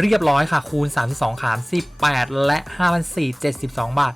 เรียบร้อยค่ะ คูณ 32ขาม18 และ 5,472 บาท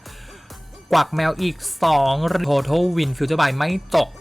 กวักแมวอีก 2 Total Win Future Buy ไม่จบ14,000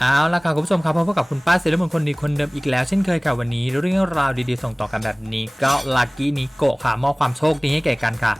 เอาละค่ะคุณผู้ชมครับพบกับคุณป้าเซเลอร์มนคนดีคนเดิมอีกแล้วเช่นเคยค่ะวันนี้ เรื่องราวดีๆ ส่งต่อกันแบบนี้ ก็ลัคกี้นิโกะค่ะมอบความโชคดีให้แก่กันค่ะ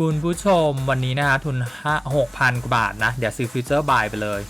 คุณผู้ชมวันนี้นะคะทุน5 6,000กว่าบาทนะ เดี๋ยวซื้อฟิวเจอร์บายไปเลย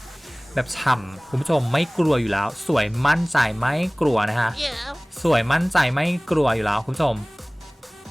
แบบฉ่ำคุณผู้ชมไม่กลัวอยู่แล้ว สวยมั่นใจไม่กลัวนะคะ Yeah. สวยมั่นใจไม่กลัวอยู่แล้วคุณผู้ชม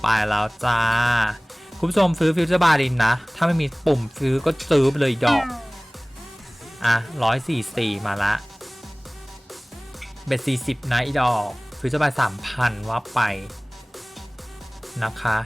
ไปแล้วจ้า คุณผู้ชมซื้อฟิวเจอร์บาร์ดินนะ ถ้าไม่มีปุ่มซื้อก็ซื้อไปเลยดอก อะร้อยสี่สี่มาละ เบ็ดสี่สิบนะอีดอกฟิวเจอร์บาร์สามพันว่าไปนะคะ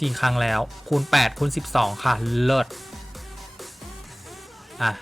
สี่ครั้งแล้ว คูณแปดคูณสิบสองค่ะ เลิศ อะ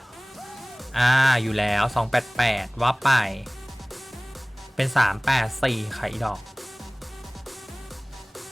อ่า อยู่แล้วสองแปดแปดว่าไป เป็นสามแปดสี่ไข่ดอก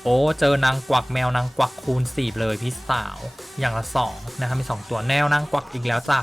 โอ้ เจอนางกวักแมวนางกวักคูณสี่เลยพี่สาว อย่างละสองนะครับมีสองตัวแนวนางกวักอีกแล้วจ้ะ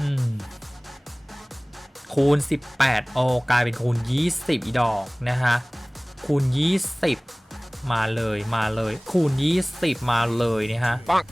อืมคูณ 18 โอ้กลายเป็นคูณ 20 อีดอก นะฮะคูณ 20 มาเลยมาเลยคูณ 20 มาเลยนะฮะปัง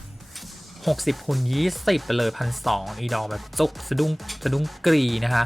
60คูณ20ไปเลยพันสอีดอกแบบจุกสะดุ้งสะดุ้งกรีนะคะ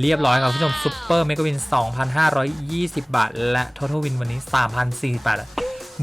เรียบร้อยครับคุณผู้ชมซุปเปอร์เมกะวิน 2,520 บาท และท o ท a l วินวันนี้ 3,040บาท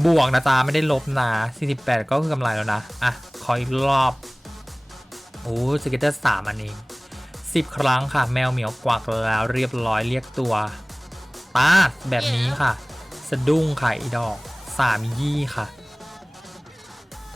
บวกนะจ๊ะไม่ได้ลบนะ48 ก็คือกำไรแล้วนะ อะ ขออีกรอบ โอ้สเก็ตเตอร์สามอันเองสิบครั้งค่ะ แมวเหมียวกวักแล้วเรียบร้อยเรียกตัวตาดแบบนี้ค่ะ สะดุ้งค่ะอีดอกสามยี่ค่ะ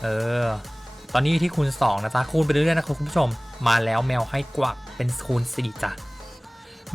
เออ ตอนนี้ที่คูณ2นะจ๊ะคูณไปเรื่อยๆนะครับคุณผู้ชม มาแล้วแมวให้กวักเป็นคูณ4จ้ะ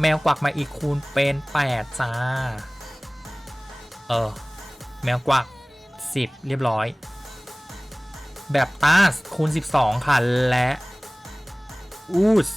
แมวกวักมาอีกคูณเป็น8จ้า เออ แมวกวัก10เรียบร้อย แบบตาสคูณ12ค่ะ และ อูส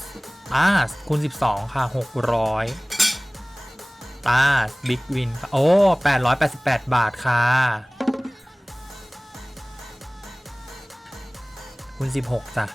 ตาสคูณ12ค่ะ600 ตาสบิ๊กวินค่ะโอ้888 บาทค่ะคูณ16 จ้ะ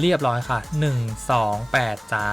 เรียบร้อยค่ะ 1 2 8 จ้า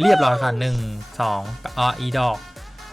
เรียบร้อยค่ะ 1 2อ่าอีดอก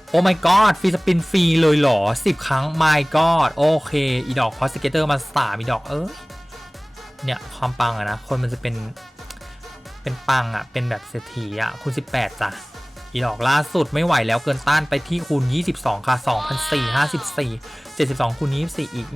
โอ้ my god ฟรีสปินฟรีเลยเหรอ 10 ครั้ง my god โอเค อีดอกพอสเกเตอร์มาสามอีดอกเออ เนี่ยความปังอะนะคนมันจะเป็นเป็นปังอะเป็นแบบเศรษฐีอะคูณ18จ้ะอีดอกล่าสุดไม่ไหวแล้วเกินต้านไปที่คูณ 22 ค่ะ 2,454 72 คูณ24 อีก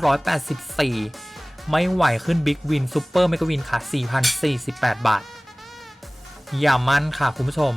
1,584 ไม่ไหวขึ้นบิ๊กวินซูเปอร์เมกวินค่ะ 4,048 บาท อย่ามั่นค่ะ คุณผู้ชม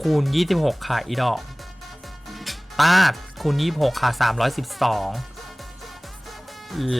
คูณ 26 ค่ะ อีดอกตาดคูณ 26 ค่ะ 312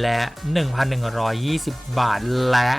และ 1,120 บาทและ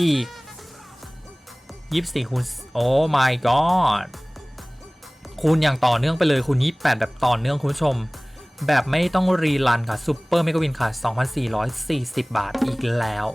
อีก 24คูณโอ้ my god คูณอย่างต่อเนื่องไปเลยคูณ28 แบบต่อเนื่องคุณผู้ชม แบบไม่ต้องรีรันค่ะซูเปอร์เมกะวินค่ะ 2,440 บาทอีกแล้ว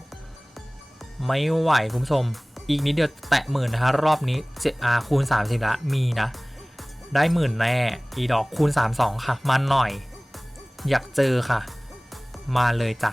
ไม่ไหวคุณผู้ชม อีกนิดเดียวแตะหมื่นนะคะรอบนี้เจอาคูณ 30 ละมีนะ ได้หมื่นแน่ อีดอกคูณ 32 ค่ะมาหน่อย อยากเจอค่ะ มาเลยจ้ะ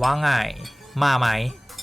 ว่าไง มาไหม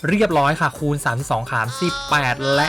เรียบร้อยค่ะ คูณ 32ขาม18และ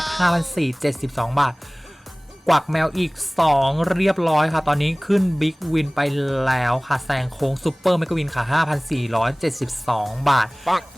5,472 บาท กวักแมวอีก 2 เรียบร้อยค่ะ ตอนนี้ขึ้นบิ๊กวินไปแล้วค่ะ แซงโค้งซูเปอร์เมกวินค่ะ 5,472 บาท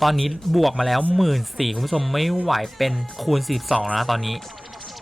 ตอนนี้บวกมาแล้ว 1 4ื่นคุณผู้ชมไม่ไหวเป็นคูณ 42 แล้วนะตอนนี้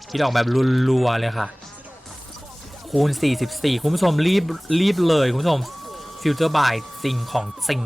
พี่ดอกแบบรัวๆเลยค่ะ คูณ 44 คุณผู้ชมรีบรีบเลยคุณผู้ชม ฟิวเจอร์บายจริงของจริง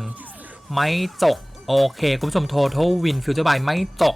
ไม่จก โอเค คุณผู้ชม total win future buy ไม่จก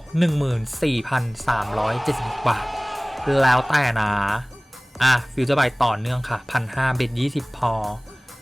14,370 บาท แล้วแต่นะ อะ ฟิวเจอร์บายต่อเนื่องค่ะ 1,500เบ็ด20 พอ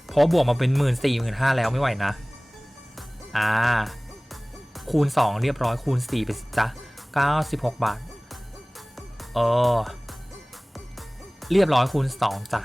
เพราะบวกมาเป็น 1 4 0 0 0 1,500 แล้วไม่ไหวนะ อ่า คูณ 2 เรียบร้อยคูณ 4 ไปสิจ๊ะ96 บาท เออ เรียบร้อยคูณ 2จ้ะ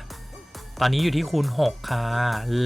ตอนนี้อยู่ที่คูณ 6 ค่ะ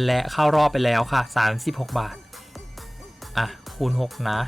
และเข้ารอบไปแล้วค่ะ 36 บาท อะ คูณ 6 นะ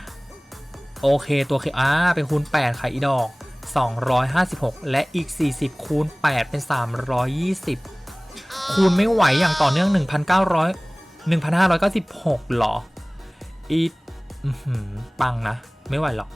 โอเค ตัวเคอ่าเป็นคูณ 8 ค่ะ อีดอก 256 และอีก 40 คูณ 8 เป็น 320 คูณไม่ไหวอย่างต่อเนื่อง 1,900 1,596หรอ อีอื้อหือปังนะ ไม่ไหวหรอก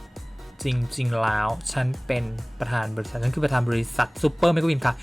จริง ๆ แล้ว ฉันเป็นประธานบริษัท ฉันคือประธานบริษัทซูเปอร์เมกวินค่ะ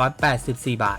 2,184 บาท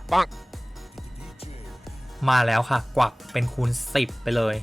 มาแล้วค่ะ กวักเป็นคูณ 10 ไปเลย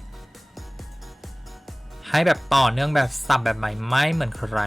ให้แบบต่อเนื่องแบบสับแบบใหม่ไม่เหมือนใคร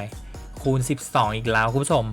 คูณ 12 อีกแล้ว คุณผู้ชม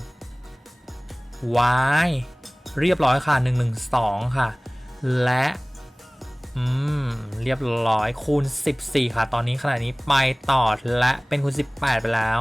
วายเรียบร้อยค่ะ 112 ค่ะ และ อืม เรียบร้อยคูณ 14 ค่ะ ตอนนี้ขณะนี้ไปต่อและเป็นคูณ 18 ไปแล้ว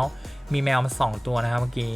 มีแมวมา 2 ตัวนะครับเมื่อกี้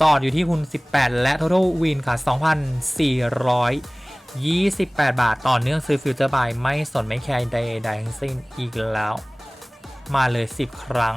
จอดอยู่ที่คูณ 18 และ total win ค่ะ 2,428 บาท ต่อเนื่องซื้อฟิวเจอร์บายไม่สนไม่แคร์ใดๆทั้งสิ้นอีกแล้ว มาเลย 10 ครั้ง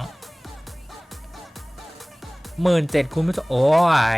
หมื่นเจ็ดคูณไม่จโอ้ย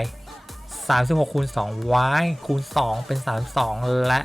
สามสิบหกคูณสองวายคูณสองเป็นสามสองและ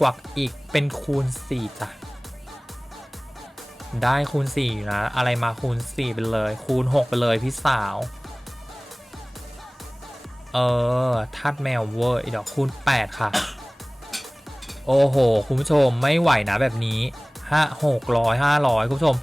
กวักอีกเป็นคูณสี่จ้ะ ได้คูณสี่นะ อะไรมาคูณสี่ไปเลย คูณหกไปเลยพี่สาว เออทัดแมวเวอร์อีดอกคูณแปดค่ะ โอ้โห คุณผู้ชมไม่ไหวนะแบบนี้ห้าหกร้อยห้าร้อยคุณผู้ชม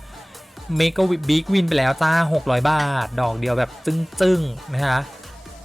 เมกะบิ๊กวินไปแล้วจ้า600บาท ดอกเดียวแบบจึ้งจึ้งๆนะคะ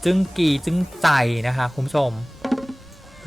จึ้งกีจึ้งใจนะคะคุณผู้ชม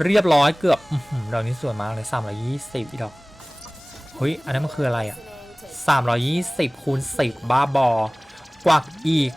เรียบร้อยเกือบอื้อหือดอกนี้สวยมากเลย320อีดอกเฮ้ยอันนั้นมันคืออะไรอะ320คูณ10บ้าบอกวักอีก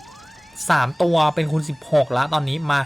3 ตัวเป็นคูณ 16 แล้วตอนนี้มา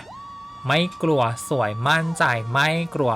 ไม่กลัวสวยมั่นใจไม่กลัว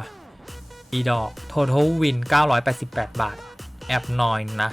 อีดอก total win 988 บาท แอบน้อยนะ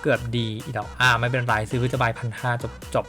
เกือบดีอีดอกอ่าไม่เป็นไรซื้อพิจบายพันห้าจบจบ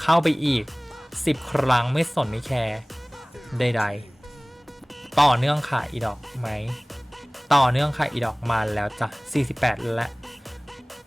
เข้าไปอีก 10 ครั้งไม่สนไม่แคร์ใดๆ ต่อเนื่องค่ะอีดอกไหม ต่อเนื่องค่ะอีดอกมาแล้วจ้ะ 48 และ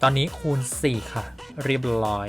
ตอนนี้คูณ 4 ค่ะ เรียบร้อย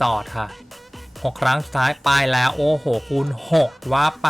จอดค่ะ 6 ครั้งสุดท้ายไปแล้วโอ้โห คูณ 6 ว่าไป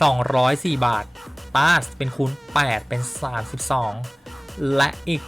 204 บาทตาสเป็นคูณ 8 เป็น 32 และอีก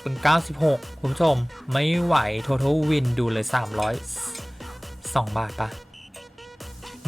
เป็น 96 คุณผู้ชม ไม่ไหว total win ดูเลย 302บาทปะ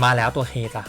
มาแล้วตัวเคจ้ะ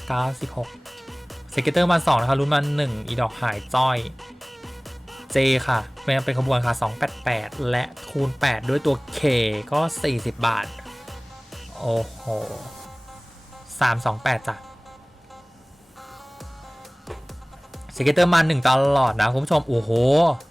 96 s เกเตอร์มา2นะคะรุ่นมา1อีดอกหายจ้อย J ค่ะเป็นเป็นขบวนค่ะ 288 และคูณ 8 ด้วยตัว K ก็ 40 บาท โอ้โห 328 จ้ะสเกตเตอร์มาหนึ่งตลอดนะคุณผู้ชม โอ้โห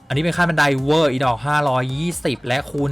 อันนี้เป็นค่าบันไดเวอร์อีดอก 520 และคูณ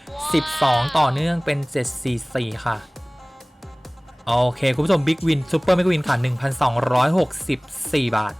10 12 ต่อเนื่องเป็น 744 ค่ะ โอเค คุณผู้ชมบิ๊กวินซูเปอร์ e มกวินค่ะ1,264 บาท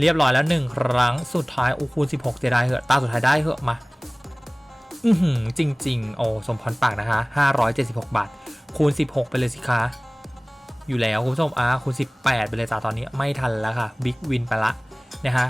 เรียบร้อยแล้ว 1 ครั้งสุดท้ายโอ้คูณ16 จะได้เหอะตาสุดท้ายได้เหอะมา อือหือจริง ๆ โอ้สมพรปากนะคะ 576 บาท คูณ 16 ไปเลยสิคะอยู่แล้วคุณผู้ชมอะคูณ 18 ไปเลยจ้าตอนนี้ไม่ทันแล้วค่ะบิ๊กวินไปละนะฮะ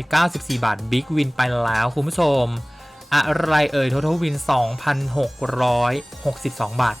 594 บาทบิ๊กวินไปแล้วคุณผู้ชม อะไรเอ่ย total win 2,662 บาท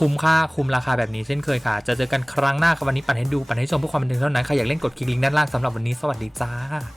คุ้มค่าคุ้มราคาแบบนี้เช่นเคยค่ะ จะเจอกันครั้งหน้าครับวันนี้ปั่นให้ดูปั่นให้ชมเพื่อความบันเทิงเท่านั้นใครอยากเล่นกดคลิกลิงก์ด้านล่างสำหรับวันนี้สวัสดีจ้า